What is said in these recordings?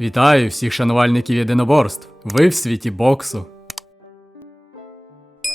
Вітаю всіх шанувальників єдиноборств. Ви в світі боксу.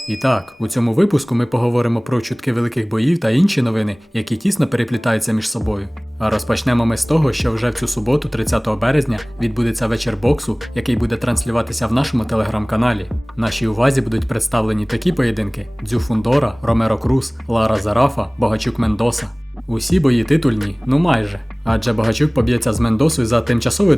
І так, у цьому випуску ми поговоримо про чутки великих боїв та інші новини, які тісно переплітаються між собою. А розпочнемо ми з того, що вже в цю суботу, 30 березня, відбудеться вечір боксу, який буде транслюватися в нашому телеграм-каналі. Нашій увазі будуть представлені такі поєдинки: Дзю Фундора, Ромеро Круз, Лара Зарафа, Богачук Мендоса. Усі бої титульні, ну майже. Адже Богачук поб'ється з Мендосою за тимчасовий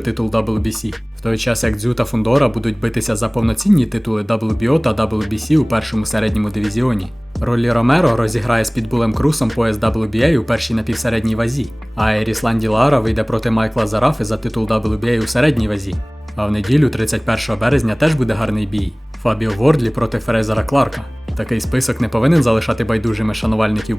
титул WBC, в той час як Дзю та Фундора будуть битися за повноцінні титули WBO та WBC у першому середньому дивізіоні. Ролі Ромеро розіграє з Підбулем Крусом пояс WBA у першій напівсередній вазі, а Ерісланді Лара вийде проти Майкла Зарафи за титул WBA у середній вазі. А в неділю, 31 березня, теж буде гарний бій. Фабіо Вордлі проти Фрезера Кларка. Такий список не повинен залишати байдужими шанувальників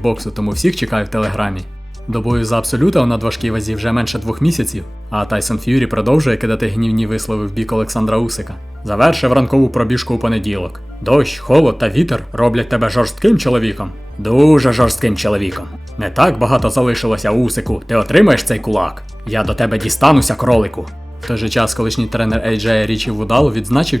боксу, тому всіх чекаю в телеграмі. До бою за абсолюта у надважкій вазі вже менше двох місяців, а Тайсон Ф'юрі продовжує кидати гнівні вислови в бік Олександра Усика. Завершив ранкову пробіжку у понеділок. Дощ, холод та вітер роблять тебе жорстким чоловіком. Дуже жорстким чоловіком. Не так багато залишилося Усику, ти отримаєш цей кулак. Я до тебе дістануся, кролику. В той же час колишній тренер AJ Річі Вудал відзначив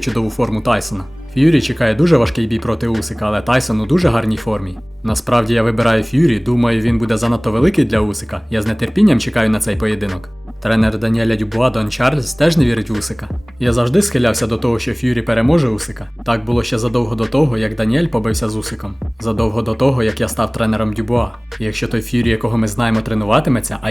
чудову форму Тайсона. Ф'юрі чекає дуже важкий бій проти Усика, але Тайсон у дуже гарній формі. Насправді я вибираю Ф'юрі, думаю, він буде занадто великий для Усика. Я з нетерпінням чекаю на цей поєдинок. Тренер Даніеля Дюбуа Дон Чарльз теж не вірить в Усика. Я завжди схилявся до того, що Ф'юрі переможе Усика. Так було ще задовго до того, як Даніель побився з Усиком. Задовго до того, як я став тренером Дюбуа. І якщо той Ф'юрі, якого ми знаємо, тренуватиметься, а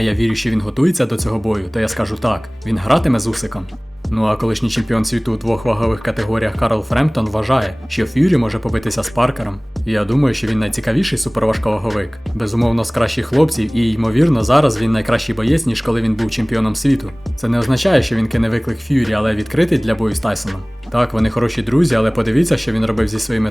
я вірю, що він готується до цього бою, то я скажу так: він гратиме з Усиком. Ну а колишній чемпіон світу у двох вагових категоріях Карл Фремптон вважає, що Ф'юрі може побитися з Паркером. Я думаю, що він найцікавіший суперважковаговик. Безумовно, з кращих хлопців, і ймовірно, зараз він найкращий боєць, ніж коли він був чемпіоном світу. Це не означає, що він кине виклик Ф'юрі, але відкритий для бою з Тайсоном. Так, вони хороші друзі, але подивіться, що він робив зі своїми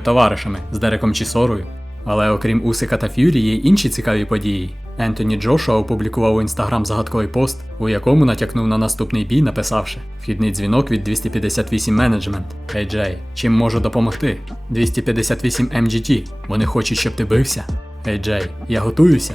товаришами, з Дереком Чісорою. Але окрім Усика та Ф'юрі, є інші цікаві події. Ентоні Джошуа опублікував у інстаграм загадковий пост, у якому натякнув на наступний бій, написавши Вхідний дзвінок від 258 менеджмент. Hey Джей, чим можу допомогти? 258 MGT. Вони хочуть, щоб ти бився. Hey Джей, я готуюся.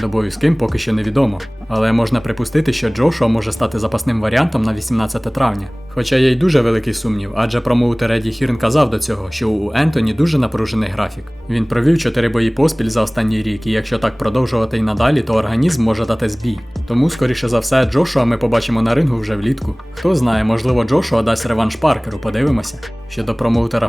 До бою з ким поки що невідомо, але можна припустити, що Джошуа може стати запасним варіантом на 18 травня. Хоча є й дуже великий сумнів, адже промоутер Еді Хірн казав до цього, що у Ентоні дуже напружений графік. Він провів 4 бої поспіль за останній рік, і якщо так продовжувати й надалі, то організм може дати збій. Тому, скоріше за все, Джошуа ми побачимо на рингу вже влітку. Хто знає, можливо, Джошуа дасть реванш Паркеру, подивимося. Щодо промоутера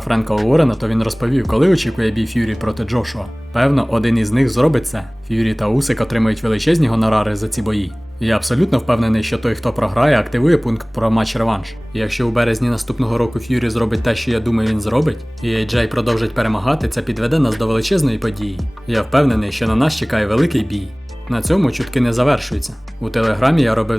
Френка Уоррена, то він розповів, коли очікує бій Ф'юрі проти Джошуа. Певно, один із них зробить це. Ф'юрі та Усик отримують величезні гонорари за ці бої. Я абсолютно впевнений, що той, хто програє, активує пункт про матч-реванш. Якщо у березні наступного року Ф'юрі зробить те, що я думаю, він зробить, і AJ продовжить перемагати, це підведе нас до величезної події. Я впевнений, що на нас чекає великий бій. На цьому чутки не завершуються. У телеграмі я робив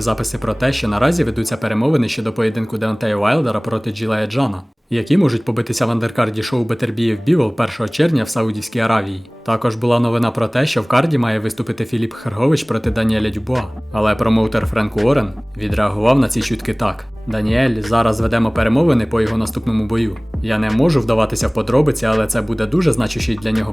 записи про те, що наразі ведуться перемовини щодо поєдинку Деонтея Уайлдера проти Джилая Джана, які можуть побитися в андеркарді шоу Бетербіїв Бівол 1 червня в Саудівській Аравії. Також була новина про те, що в карді має виступити Філіп Хергович проти Даніеля Дюбуа. Але промоутер Френк Уоррен відреагував на ці чутки так: Даніель, зараз ведемо перемовини по його наступному бою. Я не можу вдаватися в подробиці, але це буде дуже значущий для нього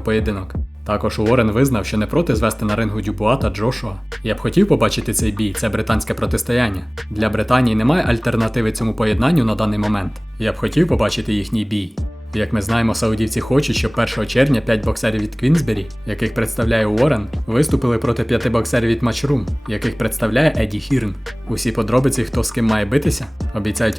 поєдинок. Також Уоррен визнав, що не проти звести на рингу Дюбуа та Джошуа. Я б хотів побачити цей бій, це британське протистояння. Для Британії немає альтернативи цьому поєднанню на даний момент. Я б хотів побачити їхній бій. Як ми знаємо, саудівці хочуть, щоб 1 червня 5 боксерів від Квінсбері, яких представляє Уоррен, виступили проти 5 боксерів від Матчрум, яких представляє Еді Хірн. Усі подробиці, хто з ким має битися, обіцяють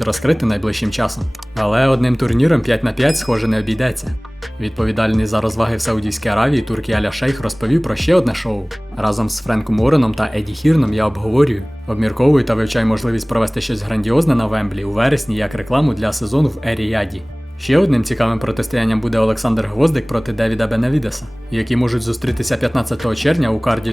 розкрити найближчим часом. Але одним турніром 5 на 5 схоже не обійдеться. Відповідальний за розваги в Саудівській Аравії Туркі Аля Шейх розповів про ще одне шоу. Разом з Френком Уореном та Еді Хірном я обговорюю, обмірковую та вивчаю можливість провести щось грандіозне на Вемблі у вересні як рекламу для сезону в Еріяді. Ще одним цікавим протистоянням буде Олександр Гвоздик проти Девіда Беневідеса, які можуть зустрітися 15 червня у карді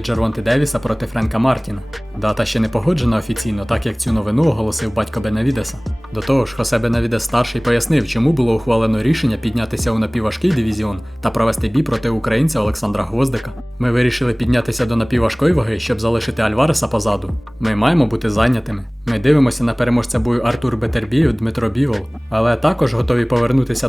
Джервонти Девіса проти Френка Мартіна. Дата ще не погоджена офіційно, так як цю новину оголосив батько Беневідеса. До того ж, Хосе Бенавідес старший пояснив, чому було ухвалено рішення піднятися у напівважкий дивізіон та провести бій проти українця Олександра Гвоздика. Ми вирішили піднятися до напівважкої ваги, щоб залишити Альвареса позаду. Ми маємо бути зайнятими. Ми дивимося на переможця бою Артур Бетербію, Дмитро Бівол, але також готові повернутися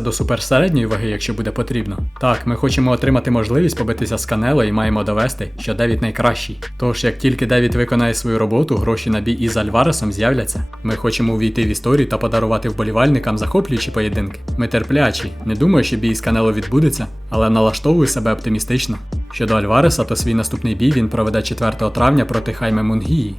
до суперсередньої ваги, якщо буде потрібно. Так, ми хочемо отримати можливість побитися з Канело і маємо довести, що Девід найкращий. Тож, як тільки Девід виконає свою роботу, гроші на бій із Альваресом з'являться. Ми хочемо увійти в історію та подарувати вболівальникам захоплюючі поєдинки. Ми терплячі, не думаю, що бій з Канело відбудеться, але налаштовую себе оптимістично. Щодо Альвареса, то свій наступний бій він проведе 4 травня проти Хайме Мунгії.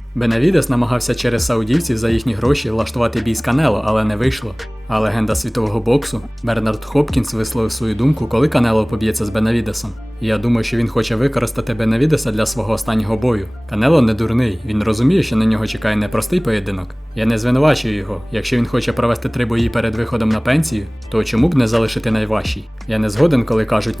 Бенавідес намагався через саудівців за їхні гроші влаштувати бій з Канело, але не вийшло. А легенда світового боксу Бернард Хопкінс висловив свою думку, коли Канело поб'ється з Бенавідесом. Я думаю, що він хоче використати Бенавідеса для свого останнього бою. Канело не дурний, він розуміє, що на нього чекає непростий поєдинок. Я не звинувачую його. Якщо він хоче провести три бої перед виходом на пенсію, то чому б не залишити найважчий? Я не згоден, коли кажуть,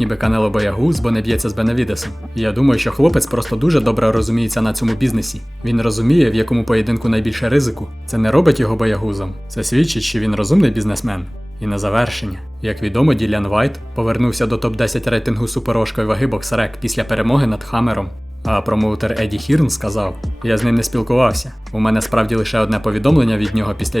ніби Канело боягуз, бо не б'ється з Бенавідесом. Я думаю, що хлопець просто дуже добре розуміється на цьому бізнесі. Він розуміє, в якому поєдинку найбільше ризику. Це не робить його боягузом. Це свідчить, що він розумний бізнесмен. І на завершення, як відомо, Ділян Вайт повернувся до топ-10 рейтингу суперожкої ваги боксерек після перемоги над Хамером. А промоутер Еді Хірн сказав: Я з ним не спілкувався. У мене справді лише одне повідомлення від нього після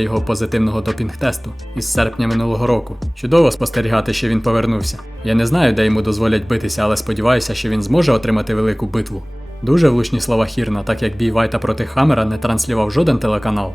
його позитивного допінг-тесту із серпня минулого року. Чудово спостерігати, що він повернувся. Я не знаю, де йому дозволять битися, але сподіваюся, що він зможе отримати велику битву. Дуже влучні слова Хірна, так як бій Вайта проти Хамера не транслював жоден телеканал.